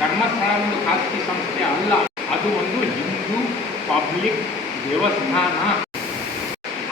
ಧರ್ಮಸ್ಥಳ ಒಂದು ಖಾಸಗಿ ಸಂಸ್ಥೆ ಅಲ್ಲ. ಅದು ಒಂದು ಹಿಂದೂ ಪಬ್ಲಿಕ್ ದೇವಸ್ಥಾನ.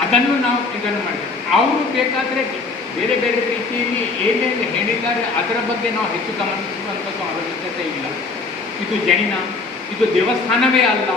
ಅದನ್ನು ನಾವು ಇದನ್ನು ಮಾಡಬೇಕು ಅವರು ಬೇಕಾದರೆ ಬೇರೆ ಬೇರೆ ರೀತಿಯಲ್ಲಿ ಏನೇನು ಹೇಳಿದ್ದಾರೆ, ಅದರ ಬಗ್ಗೆ ನಾವು ಹೆಚ್ಚು ಗಮನಿಸುವಂಥದ್ದು ಅವಶ್ಯಕತೆ ಇಲ್ಲ. ಇದು ಜೈನ, ಇದು ದೇವಸ್ಥಾನವೇ ಅಲ್ಲ.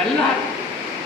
ಎಲ್ಲ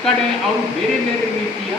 ಕಡೆ ಅವರು ಬೇರೆ ಬೇರೆ ರೀತಿಯ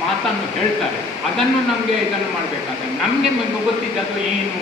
ಮಾತನ್ನು ಹೇಳ್ತಾರೆ. ಅದನ್ನು ನಮಗೆ ಇದನ್ನು ಮಾಡಬೇಕಾದ್ರೆ. ನಮಗೆ ಗೊತ್ತಿದ್ದದು ಏನು?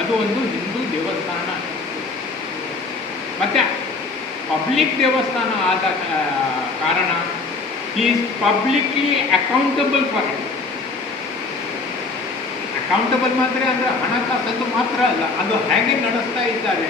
ಅದು ಒಂದು ಹಿಂದೂ ದೇವಸ್ಥಾನ. ಮತ್ತು ಪಬ್ಲಿಕ್ ದೇವಸ್ಥಾನ ಆದ ಕಾರಣ is publicly accountable for it accountable ಮಾತ್ರ ಅಂದರೆ ಹಣಕಾಸದ್ದು ಮಾತ್ರ ಅಲ್ಲ, ಅದು ಹೇಗೆ ನಡೆಸ್ತಾ ಇದ್ದಾರೆ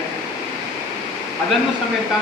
ಅದನ್ನು ಸಮೇತ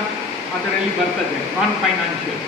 ಅದರಲ್ಲಿ ಬರ್ತದೆ ನಾನ್ ಫೈನಾನ್ಷಿಯಲ್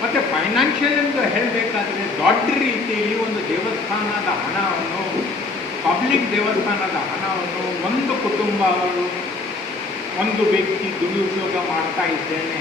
ಮತ್ತು ಫೈನಾನ್ಷಿಯಲ್ ಎಂದು ಹೇಳಬೇಕಾದ್ರೆ ದೊಡ್ಡ ರೀತಿಯಲ್ಲಿ ಒಂದು ದೇವಸ್ಥಾನದ ಹಣವನ್ನು ಪಬ್ಲಿಕ್ ದೇವಸ್ಥಾನದ ಹಣವನ್ನು, ಒಂದು ಕುಟುಂಬಗಳು ಒಂದು ವ್ಯಕ್ತಿ ದುರುಪಯೋಗ ಮಾಡ್ತಾ ಇದ್ದೇನೆ.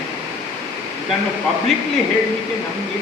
ಇದನ್ನು ಪಬ್ಲಿಕ್ಲಿ ಹೇಳಲಿಕ್ಕೆ ನಮಗೆ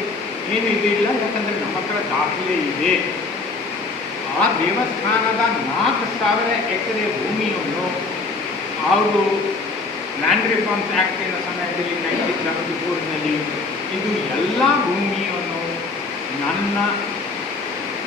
ಏನು ಇದಿಲ್ಲ ಯಾಕಂದರೆ ನಮ್ಮ ಹತ್ರ ದಾಖಲೆ ಇದೆ. ಆ ದೇವಸ್ಥಾನದ ನಾಲ್ಕು ಸಾವಿರ ಎಕರೆ ಭೂಮಿಯನ್ನು ಅವರು ಲ್ಯಾಂಡ್ ರಿಫಾರ್ಮ್ಸ್ ಆ್ಯಕ್ಟಿನ ಸಮಯದಲ್ಲಿ ನೈನ್ಟೀನ್ ಸೆವೆಂಟಿ ಫೋರ್ನಲ್ಲಿ ಇದು ಎಲ್ಲ ಭೂಮಿಯನ್ನು ನನ್ನ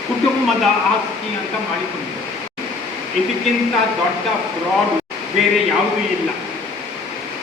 ಕುಟುಂಬದ ಆಸ್ತಿ ಅಂತ ಮಾಡಿಕೊಂಡಿದ್ದಾರೆ. ಇದಕ್ಕಿಂತ ದೊಡ್ಡ ಫ್ರಾಡ್ ಬೇರೆ ಯಾವುದೂ ಇಲ್ಲ.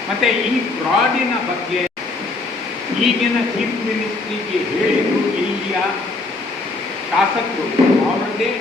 ಮತ್ತು ಈ ಫ್ರಾಡಿನ ಬಗ್ಗೆ ಈಗಿನ ಚೀಫ್ ಮಿನಿಸ್ಟ್ರಿಗೆ ಹೇಳಿದ್ರು ಇಲ್ಲಿಯ ಶಾಸಕರು ಅವರದೇ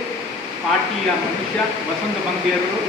ಪಾರ್ಟಿಯ ಮನುಷ್ಯ ವಸಂತ ಬಂಗೇರರು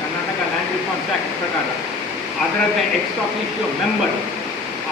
ಕರ್ನಾಟಕ ಲ್ಯಾಂಡ್ ರಿಫಾರ್ಮ್ಸ್ ಆ್ಯಕ್ಟ್ ಪ್ರಕಾರ. ಅದರದ ಎಕ್ಸ್ ಆಫೀಷಿಯೋ ಮೆಂಬರ್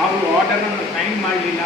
ಅವರು ಆರ್ಡರನ್ನು ಸೈನ್ ಮಾಡಲಿಲ್ಲ.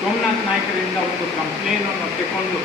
ಸೋಮನಾಥ್ ನಾಯಕರಿಂದ ಒಂದು ಕಂಪ್ಲೇನನ್ನು ತಗೊಂಡು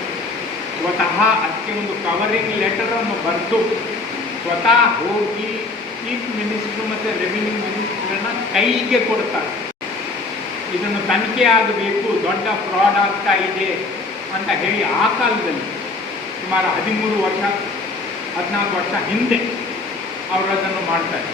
ಸ್ವತಃ ಅದಕ್ಕೆ ಒಂದು ಕವರಿಂಗ್ ಲೆಟರನ್ನು ಬರೆದು ಸ್ವತಃ ಹೋಗಿ ಚೀಫ್ ಮಿನಿಸ್ಟ್ರು ಮತ್ತು ರೆವಿನ್ಯೂ ಮಿನಿಸ್ಟ್ರನ್ನ ಕೈಗೆ ಕೊಡ್ತಾರೆ. ಇದನ್ನು ತನಿಖೆ ಆಗಬೇಕು, ದೊಡ್ಡ ಫ್ರಾಡ್ ಆಗ್ತಾ ಇದೆ ಅಂತ ಹೇಳಿ ಆ ಕಾಲದಲ್ಲಿ ಸುಮಾರು ಹದಿಮೂರು ವರ್ಷ, ಹದಿನಾಲ್ಕು ವರ್ಷ ಹಿಂದೆ ಅವರು ಅದನ್ನು ಮಾಡ್ತಾರೆ.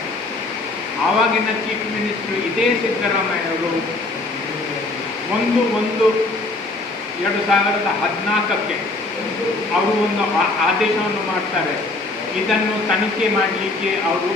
ಆವಾಗಿನ ಚೀಫ್ ಮಿನಿಸ್ಟ್ರು ಇದೇ ಸಿದ್ದರಾಮಯ್ಯವರು ಒಂದು ಒಂದು ಎರಡು ಸಾವಿರದ ಹದಿನಾಲ್ಕಕ್ಕೆ ಅವರು ಒಂದು ಆದೇಶವನ್ನು ಮಾಡ್ತಾರೆ. ಇದನ್ನು ತನಿಖೆ ಮಾಡಲಿಕ್ಕೆ ಅವರು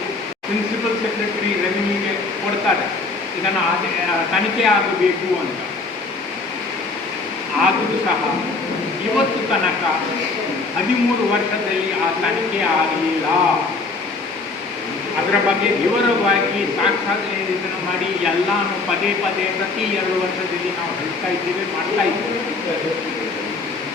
ಪ್ರಿನ್ಸಿಪಲ್ ಸೆಕ್ರೆಟರಿ ರೆವಿನ್ಯೂಗೆ ಕೊಡ್ತಾರೆ. ಇದನ್ನು ತನಿಖೆ ಆಗಬೇಕು ಅಂತ. ಆದರೂ ಸಹ ಇವತ್ತು ತನಕ ಹದಿಮೂರು ವರ್ಷದಲ್ಲಿ ಆ ತನಿಖೆ ಆಗಲಿಲ್ಲ. ಅದರ ಬಗ್ಗೆ ವಿವರವಾಗಿ ಸಾಕ್ಷಾತ್ ಇದನ್ನು ಮಾಡಿ ಎಲ್ಲಾನು ಪದೇ ಪದೇ ಪ್ರತಿ ಎರಡು ವರ್ಷದಲ್ಲಿ ನಾವು ಹೇಳ್ತಾ ಇದ್ದೇವೆ, ಮಾಡ್ತಾ ಇದ್ದೇವೆ.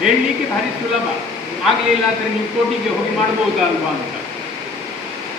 ಹೇಳಲಿಕ್ಕೆ ಭಾರಿ ಸುಲಭ. ಆಗಲಿಲ್ಲ ಅಂದರೆ ನೀವು ಕೋಟಿಗೆ ಹೋಗಿ ಮಾಡ್ಬೋದಲ್ವಾ ಅಂತ.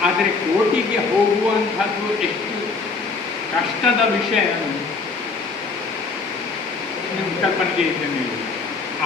ಆದರೆ ಕೋಟಿಗೆ ಹೋಗುವಂಥದ್ದು ಎಷ್ಟು ಕಷ್ಟದ ವಿಷಯ ನಿಮ್ಮ ಕಲ್ಪನೆಗೆ ಇದ್ದೇನೆ.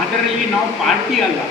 ಅದರಲ್ಲಿ ನಾವು ಪಾರ್ಟಿ ಅಲ್ಲ,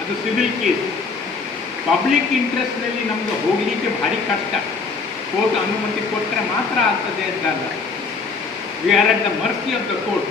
ಅದು ಸಿವಿಲ್ ಕೇಸ್. ಪಬ್ಲಿಕ್ ಇಂಟ್ರೆಸ್ಟ್ನಲ್ಲಿ ನಮ್ಗೆ ಹೋಗಲಿಕ್ಕೆ ಭಾರಿ ಕಷ್ಟ. ಕೋರ್ಟ್ ಅನುಮತಿ ಕೊಟ್ಟರೆ ಮಾತ್ರ ಆಗ್ತದೆ ಅಂತಲ್ಲ we are at the mercy of the court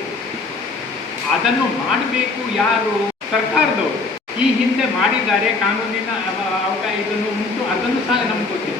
ಅದನ್ನು ಮಾಡಬೇಕು ಯಾರು? ಸರ್ಕಾರದವರು. ಈ ಹಿಂದೆ ಮಾಡಿದ್ದಾರೆ ಕಾನೂನಿನ ಅವ- ಅವಕಾಶ ಇದನ್ನು ಉಂಟು, ಅದನ್ನು ಸಹ ನಮ್ಗೆ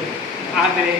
ಆದರೆ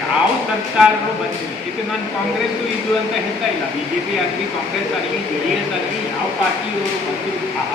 ಯಾವ ಸರ್ಕಾರನೂ ಬಂದಿಲ್ಲ ಇದು ನಾನು ಕಾಂಗ್ರೆಸ್ಸು ಇದು ಅಂತ ಹೇಳ್ತಾ ಇಲ್ಲ. ಬಿ ಜೆ ಪಿ ಆಗಲಿ, ಕಾಂಗ್ರೆಸ್ ಆಗಲಿ, ಜೆ ಡಿ ಎಸ್ ಆಗಲಿ, ಯಾವ ಪಾರ್ಟಿಯವರು ಬಂದರೂ ಸಹ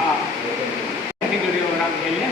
ಅವರ ಮೇಲೆ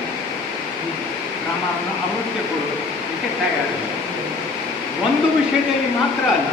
ಕ್ರಮವನ್ನು ಅವೃತ್ತಿ ತಯಾರಿಲ್ಲ ಒಂದು ವಿಷಯದಲ್ಲಿ ಮಾತ್ರ ಅಲ್ಲ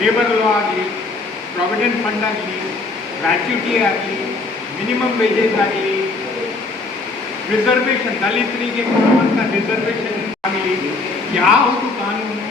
ಲೇಬರ್ ಲಾ ಆಗಲಿ ಪ್ರಾವಿಡೆಂಟ್ ಫಂಡ್ ಆಗಲಿ ಗ್ರ್ಯಾಚ್ಯುಟಿ ಆಗಲಿ ಮಿನಿಮಮ್ ವೇಜಸ್ ಆಗಲಿ ರಿಸರ್ವೇಷನ್ ದಲಿತರಿಗೆ ಕೊಡುವಂಥ ರಿಸರ್ವೇಷನ್ ಆಗಲಿ ಯಾವುದು ಕಾನೂನು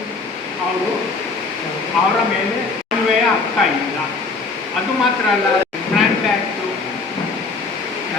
ಅವರು ಅವರ ಮೇಲೆ ಅನ್ವಯ ಆಗ್ತಾ ಇಲ್ಲ ಅದು ಮಾತ್ರ ಅಲ್ಲ plant act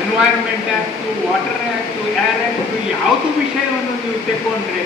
environment act water act air act ಯಾವುದು ವಿಷಯವನ್ನು ನೀವು ತೆಗೊಂಡ್ರೆ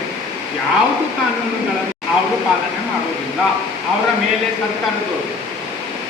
ಯಾವುದು ಕಾನೂನುಗಳನ್ನು ಅವರು ಪಾಲನೆ ಮಾಡೋದಿಲ್ಲ ಅವರ ಮೇಲೆ ಸರ್ಕಾರದವರು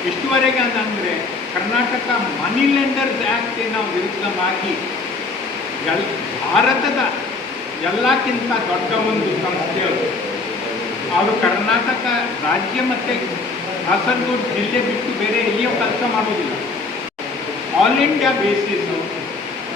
ಎಷ್ಟುವರೆಗೆ ಅಂತಂದರೆ ಕರ್ನಾಟಕ ಮನಿ ಲೆಂಡರ್ಸ್ ಆ್ಯಕ್ಟಿನ ವಿರುದ್ಧವಾಗಿ ಎಲ್ ಭಾರತದ ಎಲ್ಲಕ್ಕಿಂತ ದೊಡ್ಡ ಒಂದು ಸಂಸ್ಥೆ ಅದು. ಅವರು ಕರ್ನಾಟಕ ರಾಜ್ಯ ಮತ್ತು ಕಾಸರಗೋಡು ಜಿಲ್ಲೆ ಬಿಟ್ಟು ಬೇರೆ ಎಲ್ಲಿಯೂ ಕೆಲಸ ಮಾಡೋದಿಲ್ಲ ಆಲ್ ಇಂಡಿಯಾ ಬೇಸಿಸು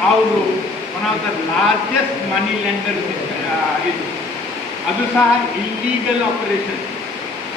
ಅವರು one of the largest money lenders ಇದು. ಅದು ಸಹ ಇಲ್ಲೀಗಲ್ ಆಪರೇಷನ್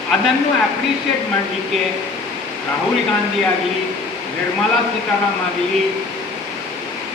ಅದನ್ನು ಅಪ್ರಿಷಿಯೇಟ್ ಮಾಡಲಿಕ್ಕೆ ರಾಹುಲ್ ಗಾಂಧಿ ಆಗಲಿ, ನಿರ್ಮಲಾ ಸೀತಾರಾಮ್ ಆಗಲಿ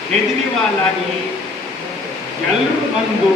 ಕೇಜ್ರಿವಾಲ್ ಆಗಲಿ ಎಲ್ಲರೂ ಬಂದು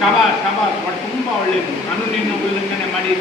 ಶಬಾ ಕಬ ತುಂಬ ನಾನು ಕಾನೂನಿನ ಉಲ್ಲಂಘನೆ ಮಾಡಿ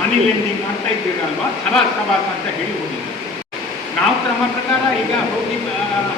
ಮನಿ ಲೆಂಡಿಂಗ್ ಮಾಡ್ತಾ ಇದ್ದೀರಲ್ವಾ? ಸಬಾ ಶಬಾಸ್ ಅಂತ ಹೇಳಿ ಹೋಗಿದ್ದೆ ನಾವು ಕ್ರಮ ಪ್ರಕಾರ ಈಗ ಹೋಗಿ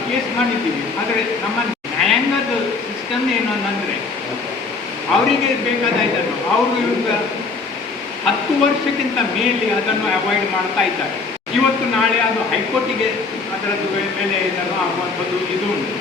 ಕೇಸ್ ಮಾಡಿದ್ದೀವಿ. ಆದರೆ ನಮ್ಮ ನ್ಯಾಯಾಂಗದ ಸಿಸ್ಟಮ್ ಏನು ಅವರಿಗೆ ಬೇಕಾದ ಇದನ್ನು, ಅವರು ಇವಾಗ ಹತ್ತು ವರ್ಷಕ್ಕಿಂತ ಮೇಲೆ ಅದನ್ನು ಅವಾಯ್ಡ್ ಮಾಡ್ತಾ ಇದ್ದಾರೆ. ಇವತ್ತು ನಾಳೆ ಅದು ಹೈಕೋರ್ಟಿಗೆ ಅದರದ್ದು ಮೇಲೆ ಏನಾದರೂ ಆಗುವಂಥದ್ದು ಇದು ಉಂಟು.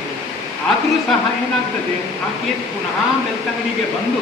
ಆದರೂ ಸಹ ಏನಾಗ್ತದೆ ಆ ಕೇಸ್ ಪುನಃ ಮೆಲ್ತಂಗಡಿಗೆ ಬಂದು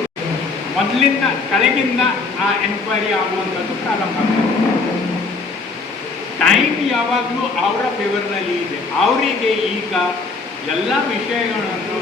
ಮೊದಲಿಂದ ಕಳೆಗಿಂದ ಆ ಎನ್ಕ್ವೈರಿ ಆಗುವಂಥದ್ದು ಪ್ರಾರಂಭ ಆಗ್ತದೆ. ಟೈಮ್ ಯಾವಾಗಲೂ ಅವರ ಫೇವರ್ನಲ್ಲಿ ಇದೆ. ಅವರಿಗೆ ಈಗ ಎಲ್ಲ ವಿಷಯಗಳನ್ನು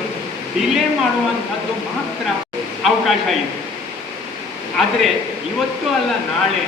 ಡಿಲೇ ಮಾಡುವಂಥದ್ದು ಮಾತ್ರ ಅವಕಾಶ ಇದೆ. ಆದರೆ ಇವತ್ತು ಅಲ್ಲ, ನಾಳೆ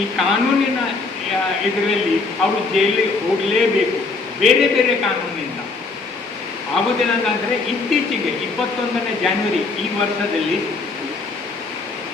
ಈ ಕಾನೂನಿನ ಇದರಲ್ಲಿ ಅವರು ಜೈಲಿಗೆ ಹೋಗಲೇಬೇಕು. ಬೇರೆ ಬೇರೆ ಕಾನೂನಿನಿಂದ ಆಗುದಿಲ್ಲ ಅಂತಂದರೆ ಇತ್ತೀಚೆಗೆ ಇಪ್ಪತ್ತೊಂದನೇ ಜಾನ್ವರಿ ಈ ವರ್ಷದಲ್ಲಿ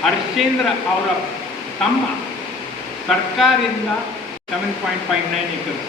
ಹರ್ಷೇಂದ್ರ ಅವರ ತಮ್ಮ ಸರ್ಕಾರದಿಂದ seven point five nine acres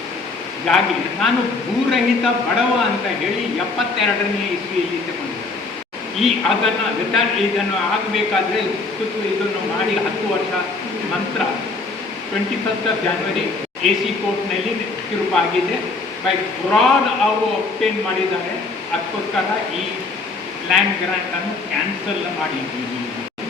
ಜಾಗಿ ನಾನು ಭೂರಹಿತ ಬಡವ ಅಂತ ಹೇಳಿ ಎಪ್ಪತ್ತೆರಡನೇ ಇಸ್ವಿಯಲ್ಲಿ ತಗೊಂಡಿದ್ದೆ ಈ ಅದನ್ನು ರಿಟರ್ನ್ ಇದನ್ನು ಆಗಬೇಕಾದ್ರೆ ಇದನ್ನು ಮಾಡಿ ಹತ್ತು ವರ್ಷ ನಂತರ twenty first of January A C ಕೋರ್ಟ್ನಲ್ಲಿ ತಿರುಪಾಗಿದೆ. ಬೈ ಫ್ರಾಡ್ ಅವರು ಒಪ್ಟೇನ್ ಮಾಡಿದ್ದಾರೆ. ಅದಕ್ಕೋಸ್ಕರ ಈ ಲ್ಯಾಂಡ್ ಗ್ರಾಂಟನ್ನು ಕ್ಯಾನ್ಸಲ್ ಮಾಡಿದ್ದೀವಿ.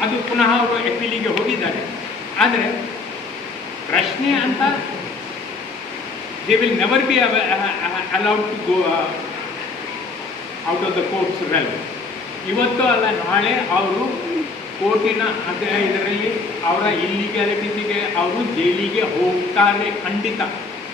ಅದು ಪುನಃ ಅವರು ಎಪಿಲಿಗೆ ಹೋಗಿದ್ದಾರೆ. ಆದರೆ ಪ್ರಶ್ನೆ ಅಂತ they will never be allowed to go out of the courts well ಇವತ್ತು ಅಲ್ಲ, ನಾಳೆ ಅವರು ಕೋರ್ಟಿನ ಅದೇ ಇದರಲ್ಲಿ ಅವರ ಇಲ್ಲಿಗ್ಯಾಲಿಟೀಸಿಗೆ ಅವರು ಜೈಲಿಗೆ ಹೋಗ್ತಾರೆ ಖಂಡಿತ.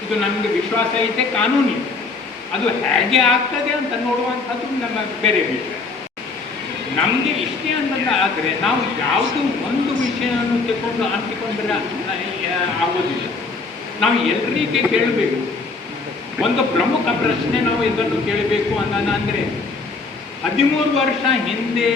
ಇದು ನಮಗೆ ವಿಶ್ವಾಸ ಐತೆ ಕಾನೂನಿದೆ ಅದು ಹೇಗೆ ಆಗ್ತದೆ ಅಂತ ನೋಡುವಂಥದ್ದು ನಮ್ಮ ಬೇರೆ ವಿಷಯ. ನಮಗೆ ಇಷ್ಟೇ ಅಂತಂದ ಆದರೆ ನಾವು ಯಾವುದು ಒಂದು ವಿಷಯವನ್ನು ತಗೊಂಡು ಅಂಟಿಕೊಂಡ್ರೆ ಆಗೋದಿಲ್ಲ. ನಾವು ಎಲ್ರಿಗೆ ಕೇಳಬೇಕು. ಒಂದು ಪ್ರಮುಖ ಪ್ರಶ್ನೆ ನಾವು ಇದನ್ನು ಕೇಳಬೇಕು ಅನ್ನೋಣ ಅಂದರೆ ಹದಿಮೂರು ವರ್ಷ ಹಿಂದೆ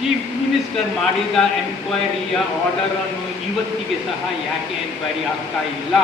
ಚೀಫ್ ಮಿನಿಸ್ಟರ್ ಮಾಡಿದ ಎನ್ಕ್ವೈರಿಯ ಆರ್ಡರನ್ನು ಇವತ್ತಿಗೆ ಸಹ ಯಾಕೆ ಎನ್ಕ್ವೈರಿ ಆಗ್ತಾ ಇಲ್ಲ?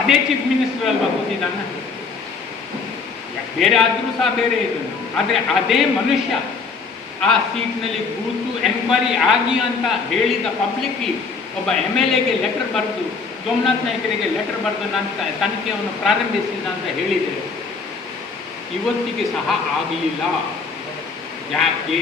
ಅದೇ ಚೀಫ್ ಮಿನಿಸ್ಟರ್ ಅಲ್ವಾ ಕೂತಿದ್ದಾನ ಬೇರೆ ಆದರೂ ಸಹ ಬೇರೆ ಇದು. ಆದರೆ ಅದೇ ಮನುಷ್ಯ ಆ ಸೀಟ್ನಲ್ಲಿ ಕೂತು ಎನ್ಕ್ವೈರಿ ಆಗಿ ಅಂತ ಹೇಳಿದ ಪಬ್ಲಿಕ್ ಒಬ್ಬ ಎಂ ಎಲ್ ಎಗೆ ಲೆಟರ್ ಬರೆದು, ಸೋಮನಾಥ್ ನಾಯಕರಿಗೆ ಲೆಟರ್ ಬರೆದು ನಾನು ತನಿಖೆಯನ್ನು ಪ್ರಾರಂಭಿಸಿದ ಅಂತ ಹೇಳಿದರೆ ಇವತ್ತಿಗೆ ಸಹ ಆಗಲಿಲ್ಲ. ಯಾಕೆ?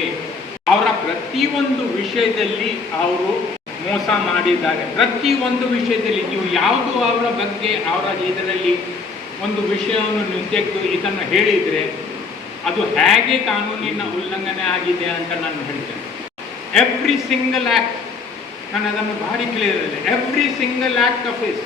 ಅವರ ಪ್ರತಿಯೊಂದು ವಿಷಯದಲ್ಲಿ ಅವರು ಮೋಸ ಮಾಡಿದ್ದಾರೆ. ಪ್ರತಿಯೊಂದು ವಿಷಯದಲ್ಲಿ ನೀವು ಯಾವುದು ಅವರ ಬಗ್ಗೆ ಅವರ ಇದರಲ್ಲಿ ಒಂದು ವಿಷಯವನ್ನು ನೀವು ಇದನ್ನು ಹೇಳಿದರೆ ಅದು ಹೇಗೆ ಕಾನೂನಿನ ಉಲ್ಲಂಘನೆ ಆಗಿದೆ ಅಂತ ನಾನು ಹೇಳ್ತೇನೆ ಎವ್ರಿ ಸಿಂಗಲ್ ಆ್ಯಕ್ಟ್ ನಾನು ಅದನ್ನು ಭಾರಿ ಕ್ಲಿಯರ್ ಇದೆ every single act of is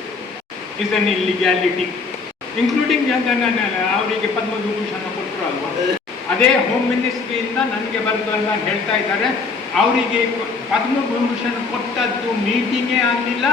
is an illegality including ಅವರಿಗೆ ಪದ್ಮವಿಭೂಷಣ ಕೊಟ್ಟರು ಅಲ್ವಾ? ಅದೇ ಹೋಮ್ ಮಿನಿಸ್ಟ್ರಿಯಿಂದ ನನಗೆ ಬರೆದು ಅಂತ ಹೇಳ್ತಾ ಇದ್ದಾರೆ. ಅವರಿಗೆ ಪದ್ಮಭೂಷಣ ಕೊಟ್ಟದ್ದು ಮೀಟಿಂಗೇ ಆಗಲಿಲ್ಲ.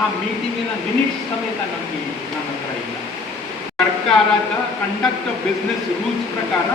ಆ ಮೀಟಿಂಗಿನ ಮಿನಿಟ್ಸ್ ಸಮೇತ ನಮಗೆ ನನ್ನ ಹತ್ರ ಇಲ್ಲ. ಸರ್ಕಾರದ ಕಂಡಕ್ಟ್ ಆಫ್ ಬಿಸ್ನೆಸ್ ರೂಲ್ಸ್ ಪ್ರಕಾರ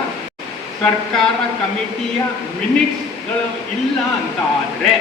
ಸರ್ಕಾರ ಕಮಿಟಿಯ ಮಿನಿಟ್ಸ್ಗಳು ಇಲ್ಲ ಅಂತ ಆದರೆ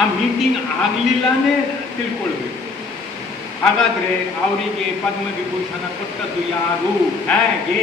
ಆ ಮೀಟಿಂಗ್ ಆಗಲಿಲ್ಲನೇ ತಿಳ್ಕೊಳ್ಬೇಕು. ಹಾಗಾದರೆ ಅವರಿಗೆ ಪದ್ಮವಿಭೂಷಣ ಕೊಟ್ಟದ್ದು ಯಾರು? ಹೇಗೆ?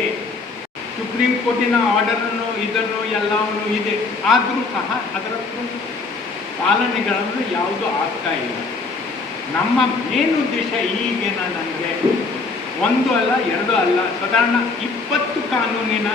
ಸುಪ್ರೀಂ ಕೋರ್ಟಿನ ಆರ್ಡರನ್ನು, ಇದನ್ನು, ಎಲ್ಲವನ್ನು ಇದೆ. ಆದರೂ ಸಹ ಅದರ ಪಾಲನೆಗಳನ್ನು ಯಾವುದು ಆಗ್ತಾ ಇಲ್ಲ. ನಮ್ಮ ಮೇನ್ ಉದ್ದೇಶ ಈಗೇನಂದರೆ ಒಂದು ಅಲ್ಲ, ಎರಡು ಅಲ್ಲ. ಸಾಧಾರಣ ಇಪ್ಪತ್ತು ಕಾನೂನಿನ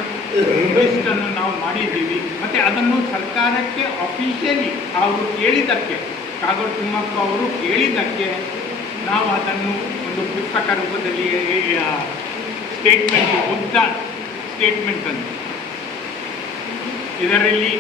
ಲಿಸ್ಟನ್ನು ನಾವು ಮಾಡಿದ್ದೀವಿ. ಮತ್ತು ಅದನ್ನು ಸರ್ಕಾರಕ್ಕೆ ಅಫಿಷಿಯಲಿ ಅವರು ಕೇಳಿದ್ದಕ್ಕೆ, ಕಾಗೋಡು ತಿಮ್ಮಪ್ಪ ಅವರು ಕೇಳಿದ್ದಕ್ಕೆ ನಾವು ಅದನ್ನು ಒಂದು ಪುಸ್ತಕ ರೂಪದಲ್ಲಿ ಸ್ಟೇಟ್ಮೆಂಟ್ ಉದ್ದ ಸ್ಟೇಟ್ಮೆಂಟ್ ಇದರಲ್ಲಿ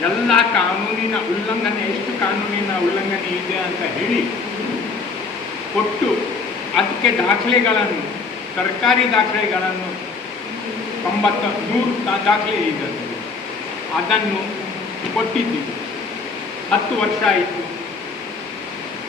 ಎಲ್ಲ ಕಾನೂನಿನ ಉಲ್ಲಂಘನೆ, ಎಷ್ಟು ಕಾನೂನಿನ ಉಲ್ಲಂಘನೆ ಇದೆ ಅಂತ ಹೇಳಿ ಕೊಟ್ಟು ಅದಕ್ಕೆ ದಾಖಲೆಗಳನ್ನು, ಸರ್ಕಾರಿ ದಾಖಲೆಗಳನ್ನು ತೊಂಬತ್ತ ನೂರು ದಾಖಲೆ ಇದೆ. ಅದನ್ನು ಕೊಟ್ಟಿದ್ದೀವಿ. ಹತ್ತು ವರ್ಷ ಆಯಿತು.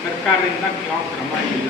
ಸರ್ಕಾರದಿಂದ ಯಾವ ಕ್ರಮ ಇಲ್ಲ.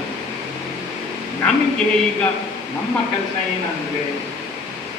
ನಮಗೆ ಈಗ ನಮ್ಮ ಕೆಲಸ ಏನಂದರೆ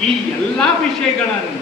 ಈ ಎಲ್ಲ ವಿಷಯಗಳನ್ನು,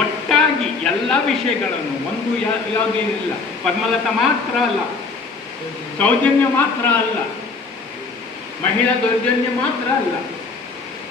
ಒಟ್ಟಾಗಿ ಎಲ್ಲ ವಿಷಯಗಳನ್ನು, ಒಂದು ಯಾವುದೇನಿಲ್ಲ, ಪದ್ಮಲತ ಮಾತ್ರ ಅಲ್ಲ, ಸೌಜನ್ಯ ಮಾತ್ರ ಅಲ್ಲ, ಮಹಿಳಾ ದೌರ್ಜನ್ಯ ಮಾತ್ರ ಅಲ್ಲ,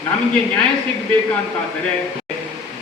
ನಮಗೆ ನ್ಯಾಯ ಸಿಗಬೇಕಂತಾದರೆ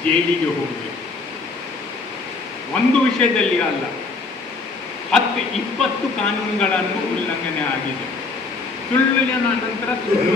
ಜೈಲಿಗೆ ಹೋಗಬೇಕು. ಒಂದು ವಿಷಯದಲ್ಲಿ ಅಲ್ಲ, ಹತ್ತು, ಇಪ್ಪತ್ತು ಕಾನೂನುಗಳನ್ನು ಉಲ್ಲಂಘನೆ ಆಗಿದೆ. ಸುಳ್ಳಿನ ನಂತರ ಸುಳ್ಳು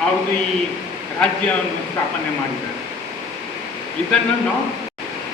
ಅವರು ಈ ರಾಜ್ಯವನ್ನು ಸ್ಥಾಪನೆ ಮಾಡಿದ್ದಾರೆ. ಇದನ್ನು ನಾವು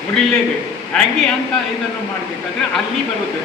ಮುರಿಲೇಬೇಕು. ಹೇಗೆ ಅಂತ ಇದನ್ನು ಮಾಡಬೇಕಾದ್ರೆ ಅಲ್ಲಿ ಬರುತ್ತೆ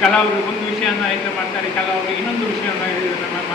ಕೆಲವರು ಒಂದು ವಿಷಯನ ಇದು ಮಾಡ್ತಾರೆ, ಕೆಲವರು ಇನ್ನೊಂದು ವಿಷಯನ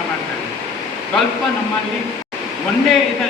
ಮಾಡ್ತಾರೆ. ಸ್ವಲ್ಪ ನಮ್ಮಲ್ಲಿ ಒಂದೇ ಇದೆ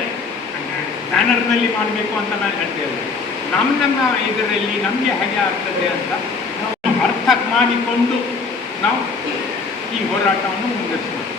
ಬ್ಯಾನರ್ನಲ್ಲಿ ಮಾಡಬೇಕು ಅಂತ ನಾನು ಹೇಳ್ತೇವೆ ನಮ್ಮ ನಮ್ಮ ಇದರಲ್ಲಿ ನಮಗೆ ಹೇಗೆ ಆಗ್ತದೆ ಅಂತ ನಾವು ಅರ್ಥ ಮಾಡಿಕೊಂಡು ನಾವು ಈ ಹೋರಾಟವನ್ನು ಮುಂದುವರಿಸಬೇಕು.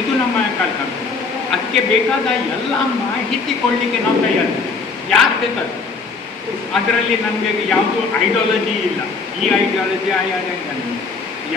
ಇದು ನಮ್ಮ ಕರ್ತವ್ಯ ಅದಕ್ಕೆ ಬೇಕಾದ ಎಲ್ಲ ಮಾಹಿತಿ ಕೊಡಲಿಕ್ಕೆ ನಾವು ತಯಾರಿದ್ದೀವಿ ಯಾರು ಬೇಕಾದ್ರು. ಅದರಲ್ಲಿ ನಮಗೆ ಯಾವುದು ಐಡಿಯಾಲಜಿ ಇಲ್ಲ. ಈ ಐಡಿಯಾಲಜಿ ಆ ಐಡಿಯಾಲಜಿ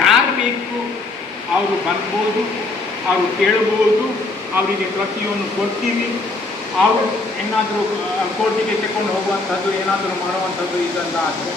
ಯಾರು ಬೇಕು, ಅವರು ಬರ್ಬೋದು, ಅವರು ಕೇಳ್ಬೋದು, ಅವರಿಗೆ ಪ್ರತಿಯೊಂದು ಕೊಡ್ತೀವಿ. ಅವರು ಏನಾದರೂ ಕೋರ್ಟಿಗೆ ತಗೊಂಡು ಹೋಗುವಂಥದ್ದು, ಏನಾದರೂ ಮಾಡುವಂಥದ್ದು ಇದೆಲ್ಲ ಆದರೆ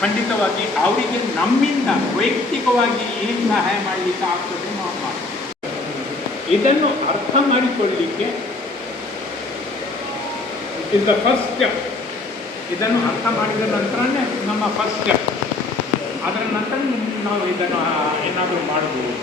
ಖಂಡಿತವಾಗಿ ಅವರಿಗೆ ನಮ್ಮಿಂದ ವೈಯಕ್ತಿಕವಾಗಿ ಏನು ಸಹಾಯ ಮಾಡಲಿಕ್ಕೆ ಆಗ್ತದೆ? ಇದನ್ನು ಅರ್ಥ ಮಾಡಿಕೊಳ್ಳಲಿಕ್ಕೆ ಇಸ್ ದ ಫಸ್ಟ್ ಸ್ಟೆಪ್ ಇದನ್ನು ಅರ್ಥ ಮಾಡಿದ ನಂತರನೇ ನಮ್ಮ ಫಸ್ಟ್ ಸ್ಟೆಪ್ ಅದರ ನಂತರ ನಾವು ಇದನ್ನು ಏನಾದರೂ ಮಾಡ್ಬೋದು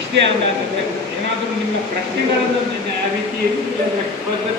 ಇಷ್ಟೇ ಅಂದರೆ ಏನಾದರೂ ನಿಮ್ಮ ಪ್ರಶ್ನೆಗಳನ್ನು ಆ ರೀತಿ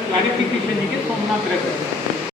ಕ್ಲಾರಿಫಿಕೇಷನಿಗೆ ಸೋಮನಾಥ್ ರೆಡ್ಡಿ